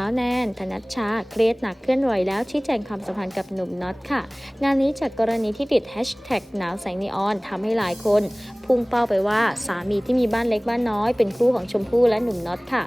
าวแนน ธนัชชา เครียดหนักเคลื่อนไหวแล้วชี้แจงความสัมพันธ์กับหนุ่มน็อตค่ะ งานนี้จากกรณีที่ติดแฮชแท็กหนาวแสงนีออนทำให้หลายคน พุ่งเป้าไปว่าสามีที่มีบ้านเล็กบ้านน้อยเป็นคู่ของชมพู่และหนุ่มน็อตค่ะ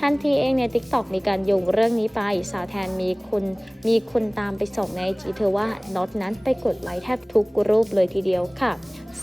ทันทีเองในทิกตอกมีการโยงเรื่องนี้ไป สาวแทนมีคนมีคนตามไปส่งในจีเธอว่าน็อตนั้นไปกดไลค์แทบทุกรูปเลยทีเดียวค่ะ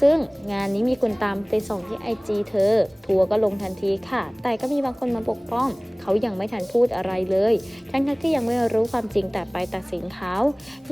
ซึ่งงานนี้มีคนตามไปส่งที่ไอจีเธอ ทัวร์ก็ลงทันทีค่ะ แต่ก็มีบางคนมาปกป้อง เขายังไม่ทันพูดอะไรเลย ทั้งที่ยังไม่รู้ความจริงแต่ไปตัดสินเขา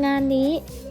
งานนี้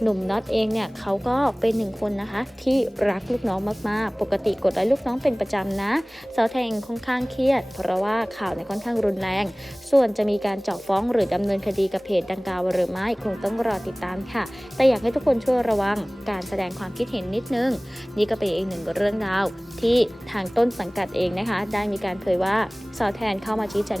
หนุ่มน็อตเองเนี่ยเขาก็เป็นหนึ่งคนนะคะ ที่รักลูกน้องมากๆ ปกติกดไลค์ลูกน้องเป็นประจำนะสาวแทงค่อนข้างเครียด เพราะว่าข่าวในค่อนข้างรุนแรง ส่วนจะมีการเจาะฟ้องหรือดำเนินคดีกับเพจดังกล่าวหรือไม่คงต้องรอติดตามค่ะ แต่อยากให้ทุกคนช่วยระวังการแสดงความคิดเห็นนิดนึง นี่ก็เป็นอีกหนึ่งเรื่องราวที่ทางต้นสังกัดเองนะคะ ได้มีการเผยว่าสาวแทนเข้ามาชี้แจง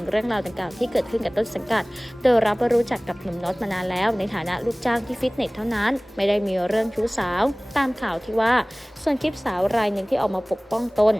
เรื่องราวดังกล่าวที่เกิดขึ้นกับต้นสังกัด โดยรับว่ารู้จักกับหนุ่มน็อตมานานแล้ว ในฐานะลูกจ้างที่ฟิตเนสเท่านั้น ไม่ได้มีเรื่องชู้สาว ตามข่าวที่ว่า ส่วนคลิปสาวรายหนึ่งที่ออกมาปกป้องตน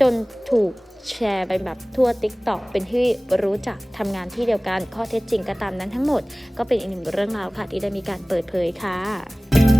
จนถูกแชร์ไปแบบทั่วติ๊กต็อกเป็นที่รู้จักทำงานที่เดียวกันข้อเท็จจริงก็ตามนั้นทั้งหมด ก็เป็นอีกหนึ่งเรื่องราวค่ะที่ได้มีการเปิดเผยค่ะ